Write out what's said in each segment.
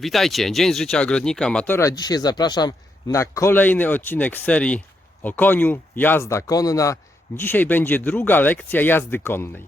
Witajcie, Dzień z życia ogrodnika amatora. Dzisiaj zapraszam na kolejny odcinek serii o koniu, jazda konna. Dzisiaj będzie druga lekcja jazdy konnej.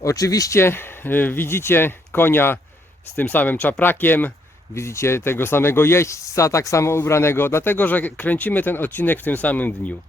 Oczywiście y, widzicie konia z tym samym czaprakiem, widzicie tego samego jeźdźca tak samo ubranego, dlatego że kręcimy ten odcinek w tym samym dniu.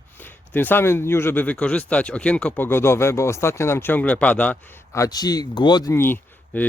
W tym samym dniu, żeby wykorzystać okienko pogodowe, bo ostatnio nam ciągle pada, a ci głodni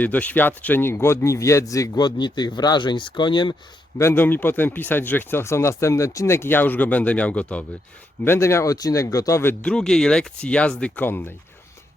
doświadczeń, głodni wiedzy, głodni tych wrażeń z koniem, będą mi potem pisać, że chcą, następny odcinek i ja już go będę miał gotowy. Będę miał odcinek gotowy drugiej lekcji jazdy konnej.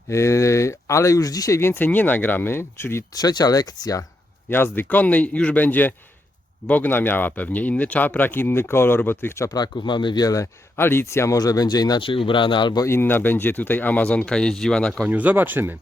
Yy, ale już dzisiaj więcej nie nagramy, czyli trzecia lekcja jazdy konnej już będzie Bogna miała pewnie inny czaprak, inny kolor, bo tych czapraków mamy wiele. Alicja może będzie inaczej ubrana, albo inna będzie tutaj Amazonka jeździła na koniu. Zobaczymy.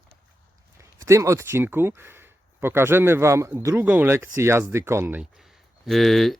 W tym odcinku pokażemy Wam drugą lekcję jazdy konnej. Yy,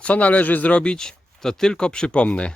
Co należy zrobić, to tylko przypomnę.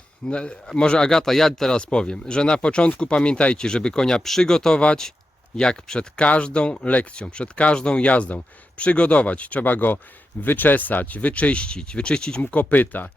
Może Agata, ja teraz powiem, że na początku pamiętajcie, żeby konia przygotować, jak przed każdą lekcją, przed każdą jazdą. Przygotować, trzeba go wyczesać, wyczyścić, wyczyścić mu kopyta,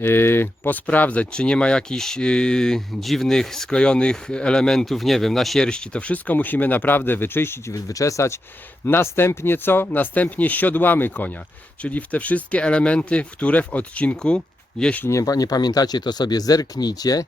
yy, posprawdzać, czy nie ma jakichś yy, dziwnych, sklejonych elementów, nie wiem, na sierści. To wszystko musimy naprawdę wyczyścić, wy- wyczesać. Następnie co? Następnie siodłamy konia, czyli w te wszystkie elementy, w które w odcinku, jeśli nie, nie pamiętacie, to sobie zerknijcie.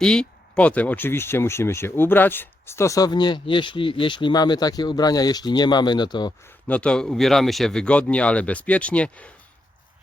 I potem oczywiście musimy się ubrać stosownie, jeśli, jeśli mamy takie ubrania, jeśli nie mamy, no to, no to ubieramy się wygodnie, ale bezpiecznie.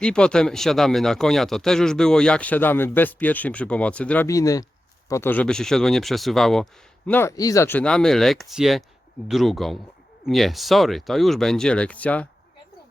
I potem siadamy na konia, to też już było jak siadamy bezpiecznie przy pomocy drabiny, po to, żeby się siodło nie przesuwało. No i zaczynamy lekcję drugą. Nie, sorry, to już będzie lekcja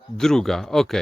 druga, ok.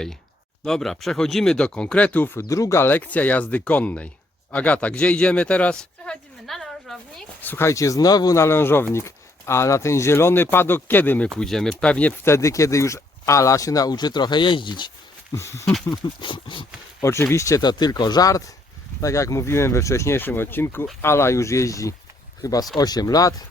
Dobra, przechodzimy do konkretów. Druga lekcja jazdy konnej. Agata, gdzie idziemy teraz? Przechodzimy na lążownik. Słuchajcie, znowu na lążownik. A na ten zielony padok kiedy my pójdziemy? Pewnie wtedy, kiedy już Ala się nauczy trochę jeździć. Oczywiście to tylko żart. Tak jak mówiłem we wcześniejszym odcinku, Ala już jeździ chyba z 8 lat,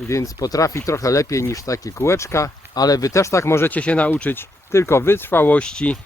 więc potrafi trochę lepiej niż takie kółeczka, ale wy też tak możecie się nauczyć, tylko wytrwałości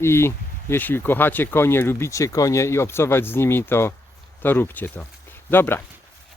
i jeśli kochacie konie, lubicie konie i obcować z nimi, to, to róbcie to. Dobra,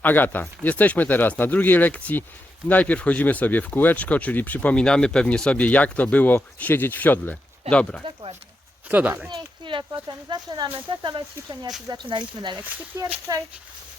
Agata, jesteśmy teraz na drugiej lekcji. Najpierw chodzimy sobie w kółeczko, czyli przypominamy pewnie sobie, jak to było siedzieć w siodle. Dobra, Dokładnie. co dalej? Później chwilę potem zaczynamy te same ćwiczenia, co zaczynaliśmy na lekcji pierwszej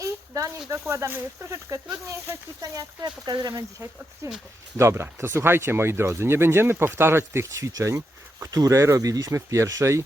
i do nich dokładamy już troszeczkę trudniejsze ćwiczenia, które pokażemy dzisiaj w odcinku. Dobra, to słuchajcie moi drodzy, nie będziemy powtarzać tych ćwiczeń, które robiliśmy w pierwszej,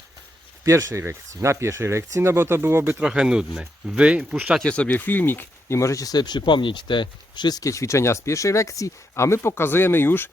w pierwszej lekcji, na pierwszej lekcji, no bo to byłoby trochę nudne. Wy puszczacie sobie filmik i możecie sobie przypomnieć te wszystkie ćwiczenia z pierwszej lekcji, a my pokazujemy już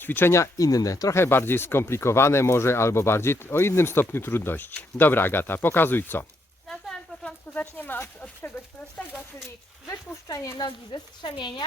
ćwiczenia inne, trochę bardziej skomplikowane może, albo bardziej o innym stopniu trudności. Dobra Agata, pokazuj co. Na samym początku zaczniemy od, od czegoś prostego, czyli wypuszczenie nogi ze strzemienia.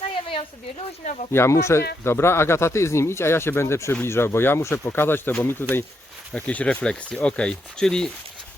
Dajemy ją sobie luźno wokół Ja muszę, dobra, Agata, ty z nim idź, a ja się będę przybliżał, bo ja muszę pokazać to, bo mi tutaj jakieś refleksje. Ok, czyli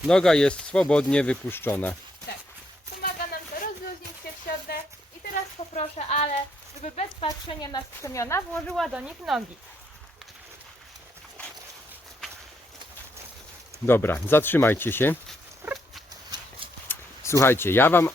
noga jest swobodnie wypuszczona. Tak. Pomaga nam to rozluźnić się w siodle i teraz poproszę Ale, żeby bez patrzenia na strzemiona włożyła do nich nogi. Dobra, zatrzymajcie się. Słuchajcie, ja wam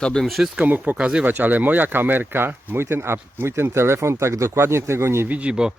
to bym wszystko mógł pokazywać, ale moja kamerka, mój ten, mój ten telefon tak dokładnie tego nie widzi, bo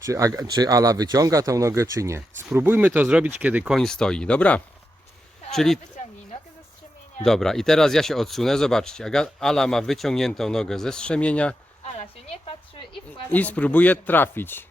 czy, czy Ala wyciąga tą nogę, czy nie. Spróbujmy to zrobić, kiedy koń stoi, dobra? To Czyli- Ale wyciągnij nogę ze strzemienia. Dobra, i teraz ja się odsunę, zobaczcie, Aga- Ala ma wyciągniętą nogę ze strzemienia Ala się nie patrzy i wkłada i spróbuje trafić.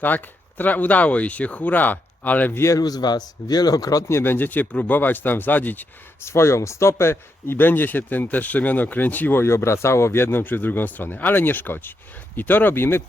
Tak? Tra- udało jej się, hurra! Ale wielu z Was wielokrotnie będziecie próbować tam wsadzić swoją stopę i będzie się ten, te szczemiono kręciło i obracało w jedną czy w drugą stronę. Ale nie szkodzi. I to robimy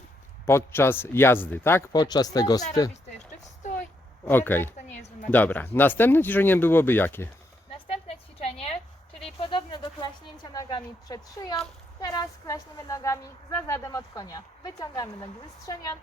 podczas jazdy, tak? Podczas tego... Można robić to jeszcze w stój. Okej. jednak To nie jest wymagane. Dobra, następne ćwiczenie byłoby jakie? Następne ćwiczenie, czyli podobne do klaśnięcia nogami przed szyją. Teraz klaśniemy nogami za zadem od konia. Wyciągamy nogi ze strzemion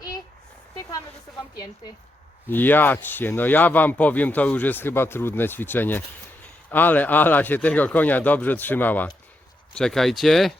i stykamy ze sobą pięty. Ja cię, no ja wam powiem, to już jest chyba trudne ćwiczenie. Ale Ala się tego konia dobrze trzymała. Czekajcie.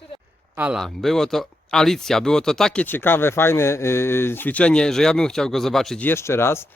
Ala, było to Alicja, było to takie ciekawe, fajne yy, ćwiczenie, że ja bym chciał go zobaczyć jeszcze raz,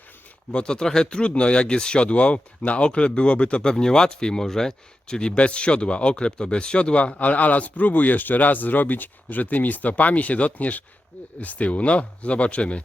bo to trochę trudno, jak jest siodło. Na oklep byłoby to pewnie łatwiej może, czyli bez siodła. Oklep to bez siodła, ale Ala spróbuj jeszcze raz zrobić, że tymi stopami się dotkniesz yy, z tyłu. No, zobaczymy.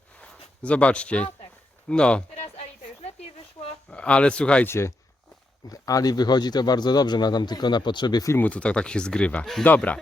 Zobaczcie. No tak. No, Teraz Ali to już lepiej wyszło. ale słuchajcie, Ali wychodzi to bardzo dobrze, no tam tylko na potrzeby filmu to tak, tak się zgrywa. Dobra.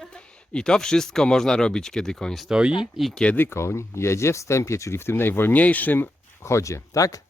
I to wszystko można robić, kiedy koń stoi i kiedy koń jedzie w stępie, czyli w tym najwolniejszym chodzie, tak?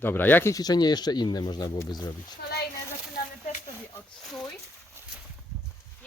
Dobra, jakie ćwiczenie jeszcze inne można byłoby zrobić? Kolejne zaczynamy też sobie od stój.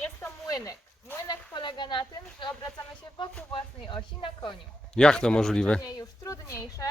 Jest to młynek. Młynek polega na tym, że obracamy się wokół własnej osi na koniu. Jak Jest to możliwe? ćwiczenie już trudniejsze.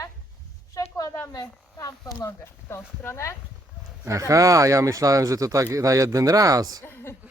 Przekładamy tamtą nogę w tą stronę. Aha, ja myślałem, że to tak na jeden raz.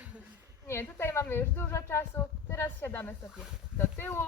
Nie, tutaj mamy już dużo czasu. Teraz siadamy sobie do tyłu.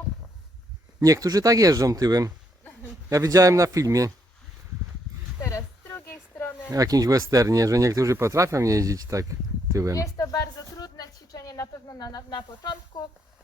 Niektórzy tak jeżdżą tyłem. Ja widziałem na filmie, Teraz z drugiej strony. w jakimś westernie, że niektórzy potrafią jeździć tak tyłem. Jest to bardzo trudne ćwiczenie na pewno na, na, na początku,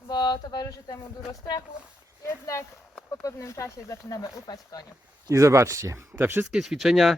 bo towarzyszy temu dużo strachu. Jednak po pewnym czasie zaczynamy ufać koniu. I zobaczcie, te wszystkie ćwiczenia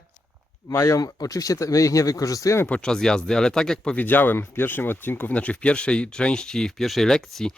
mają, oczywiście te- my ich nie wykorzystujemy podczas jazdy, ale tak jak powiedziałem w pierwszym odcinku, znaczy w pierwszej części, w pierwszej lekcji,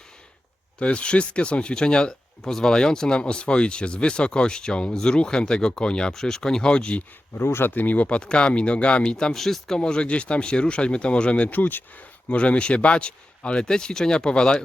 to jest wszystkie są ćwiczenia pozwalające nam oswoić się z wysokością, z ruchem tego konia. Przecież koń chodzi, rusza tymi łopatkami, nogami, tam wszystko może gdzieś tam się ruszać, my to możemy czuć, możemy się bać, ale te ćwiczenia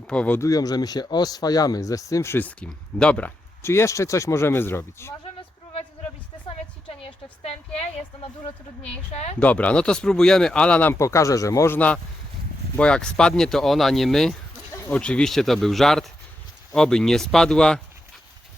powodują, że my się oswajamy ze z tym wszystkim. Dobra, czy jeszcze coś możemy zrobić? Możemy spróbować zrobić te same ćwiczenie jeszcze wstępie. Jest ono dużo trudniejsze. Dobra, no to spróbujemy. Ala nam pokaże, że można, bo jak spadnie, to ona, nie my. Oczywiście to był żart. Oby nie spadła.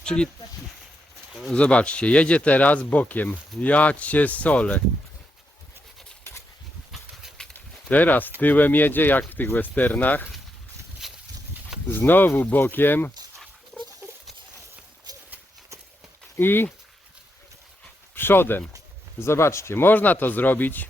Czyli zobaczcie, jedzie teraz bokiem. Ja cię solę. Teraz tyłem jedzie, jak w tych westernach. Znowu bokiem. I przodem. Zobaczcie, można to zrobić,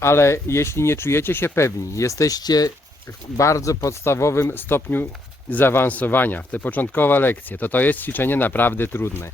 ale jeśli nie czujecie się pewni, jesteście w bardzo podstawowym stopniu zaawansowania, te początkowe lekcje, to to jest ćwiczenie naprawdę trudne.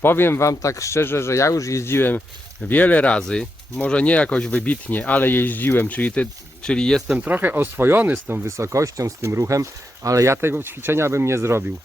Powiem Wam tak szczerze, że ja już jeździłem wiele razy, może nie jakoś wybitnie, ale jeździłem, czyli, te, czyli jestem trochę oswojony z tą wysokością, z tym ruchem, ale ja tego ćwiczenia bym nie zrobił.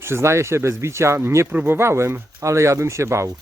Przyznaję się bez bicia, nie próbowałem, ale ja bym się bał.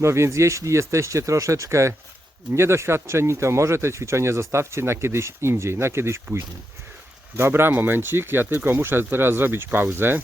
No więc jeśli jesteście troszeczkę niedoświadczeni, to może te ćwiczenie zostawcie na kiedyś indziej, na kiedyś później. Dobra, momencik, ja tylko muszę teraz zrobić pauzę.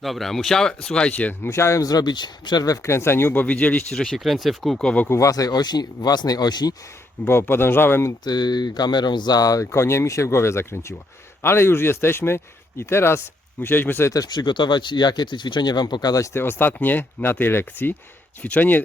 Dobra, musiałem, słuchajcie, musiałem zrobić przerwę w kręceniu, bo widzieliście, że się kręcę w kółko wokół własnej osi, własnej osi bo podążałem y, kamerą za koniem i się w głowie zakręciło. Ale już jesteśmy i teraz musieliśmy sobie też przygotować, jakie te ćwiczenie Wam pokazać, te ostatnie na tej lekcji. Ćwiczenie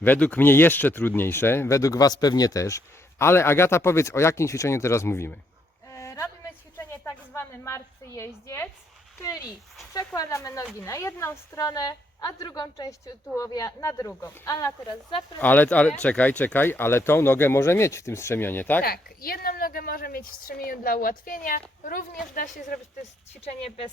według mnie jeszcze trudniejsze, według Was pewnie też. Ale Agata, powiedz, o jakim ćwiczeniu teraz mówimy? E, Robimy ćwiczenie tak zwany martwy jeździec, czyli przekładamy nogi na jedną stronę, a drugą część tułowia na drugą. Ala teraz zaprezentuje. Ale, ale czekaj, czekaj, ale tą nogę może mieć w tym strzemionie, tak? Tak, jedną nogę może mieć w strzemieniu dla ułatwienia. Również da się zrobić to ćwiczenie bez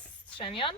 strzemion.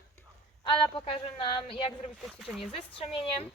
Ala pokaże nam, jak zrobić to ćwiczenie ze strzemieniem.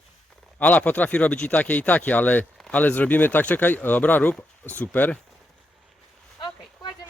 Ala potrafi robić i takie, i takie, ale, ale zrobimy tak, czekaj, dobra, rób, super. Ok, kładziemy.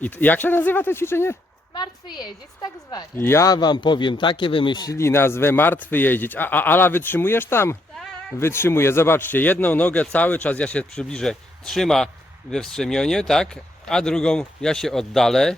I t- jak się nazywa to ćwiczenie? Martwy jeździec, tak zwany. Ja wam powiem, takie wymyślili nazwę martwy jeździć. A, a Ala, wytrzymujesz tam? Tak. Wytrzymuje. Zobaczcie, jedną nogę cały czas, ja się przybliżę, trzyma we wstrzemionie, tak? A drugą ja się oddalę.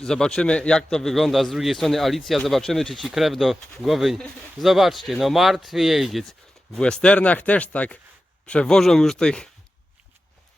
Zobaczymy, jak to wygląda z drugiej strony. Alicja, zobaczymy, czy ci krew do głowy. Zobaczcie, no martwy jeździec. W westernach też tak przewożą już tych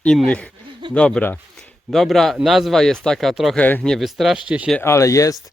innych. Dobra. Dobra, nazwa jest taka trochę, nie wystraszcie się, ale jest.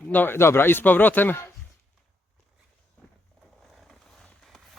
No dobra, i z powrotem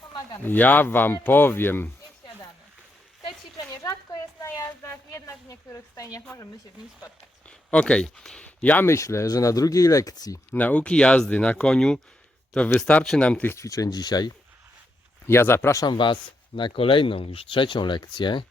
Pomagamy. ja wam powiem. Wsiadamy. Te ćwiczenie rzadko jest na jazdach, jednak w niektórych stajniach możemy się w nim spotkać. Okej, ja myślę, że na drugiej lekcji nauki jazdy na koniu to wystarczy nam tych ćwiczeń dzisiaj. Ja zapraszam Was na kolejną, już trzecią lekcję.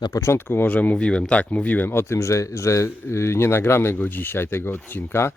Na początku może mówiłem, tak, mówiłem o tym, że, że y, nie nagramy go dzisiaj, tego odcinka,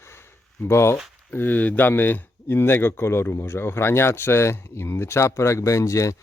bo y, damy innego koloru, może ochraniacze, inny czaprak będzie,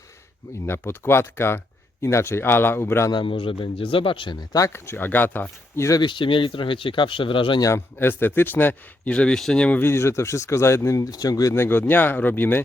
inna podkładka, inaczej Ala ubrana może będzie. Zobaczymy, tak? Czy Agata. I żebyście mieli trochę ciekawsze wrażenia estetyczne i żebyście nie mówili, że to wszystko za jednym, w ciągu jednego dnia robimy,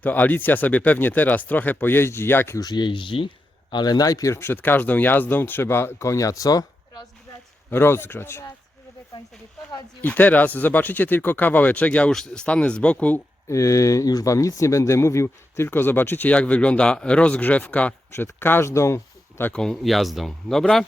to Alicja sobie pewnie teraz trochę pojeździ, jak już jeździ, ale najpierw przed każdą jazdą trzeba konia co? Rozgrzać. Rozgrzać. Żeby koń sobie pochodził. I teraz zobaczycie tylko kawałeczek. Ja już stanę z boku, yy, już Wam nic nie będę mówił, tylko zobaczycie, jak wygląda rozgrzewka przed każdą taką jazdą. Dobra?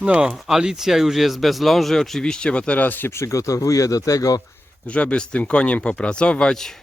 No, Alicja już jest bez ląży, oczywiście, bo teraz się przygotowuje do tego, żeby z tym koniem popracować.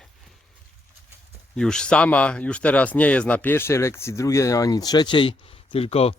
Już sama, już teraz nie jest na pierwszej lekcji, drugiej ani trzeciej, tylko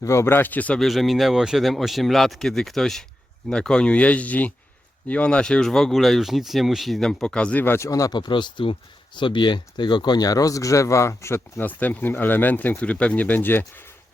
Wyobraźcie sobie, że minęło 7-8 lat, kiedy ktoś na koniu jeździ i ona się już w ogóle już nic nie musi nam pokazywać. Ona po prostu sobie tego konia rozgrzewa przed następnym elementem, który pewnie będzie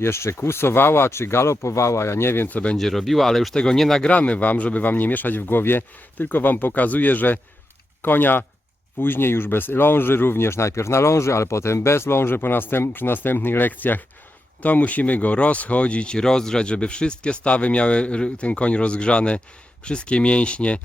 jeszcze kłusowała czy galopowała. Ja nie wiem, co będzie robiła, ale już tego nie nagramy Wam, żeby Wam nie mieszać w głowie, tylko Wam pokazuję, że konia później już bez ląży, również najpierw na ląży, ale potem bez ląży po następ, przy następnych lekcjach to musimy go rozchodzić, rozgrzać, żeby wszystkie stawy miały ten koń rozgrzane, wszystkie mięśnie,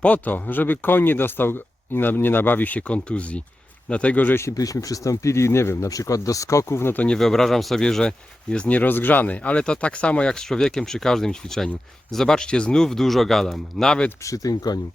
po to, żeby koń nie dostał i nie nabawił się kontuzji. Dlatego, że jeśli byśmy przystąpili, nie wiem, na przykład do skoków, no to nie wyobrażam sobie, że jest nierozgrzany, ale to tak samo jak z człowiekiem przy każdym ćwiczeniu. Zobaczcie, znów dużo gadam, nawet przy tym koniu.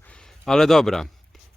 Ale dobra,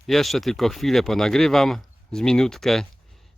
jeszcze tylko chwilę ponagrywam, z minutkę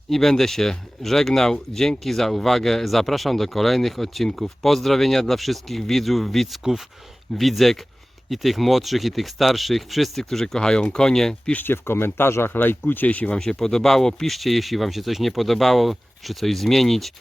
i będę się żegnał. Dzięki za uwagę. Zapraszam do kolejnych odcinków. Pozdrowienia dla wszystkich widzów, widzków, widzek i tych młodszych i tych starszych. Wszyscy, którzy kochają konie, piszcie w komentarzach, lajkujcie jeśli Wam się podobało, piszcie jeśli Wam się coś nie podobało, czy coś zmienić.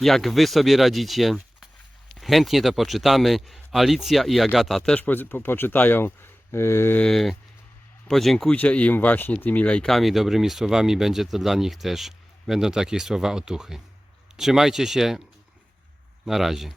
Jak Wy sobie radzicie. Chętnie to poczytamy. Alicja i Agata też po, po, poczytają. Yy, podziękujcie im właśnie tymi lajkami, dobrymi słowami. Będzie to dla nich też, będą takie słowa otuchy. Trzymajcie się. Na razie.